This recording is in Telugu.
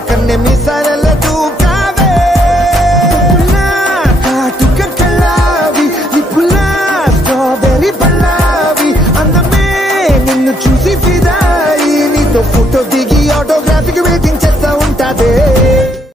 గుండె మిసరల దూకావే కాటుక కళ్ళావి నిప్పులా స్ట్రాబెర్రీ పళ్ళావి. అందమే నిన్ను చూసి ఫిదాయి నీతో ఫోటో దిగి ఆటోగ్రాఫీకి